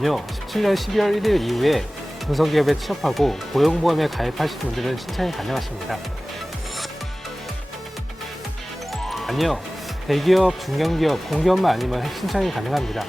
2017년 12월 1일 이후에 중소기업에 취업하고 고용보험에 가입하신 분들은 신청이 가능하십니다. 아니요. 대기업, 중견기업, 공기업만 아니면 신청이 가능합니다.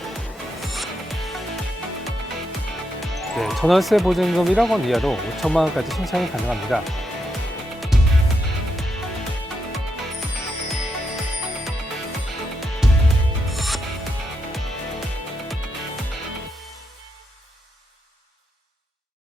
네, 전월세 보증금 1억 원 이하로 5천만 원까지 신청이 가능합니다.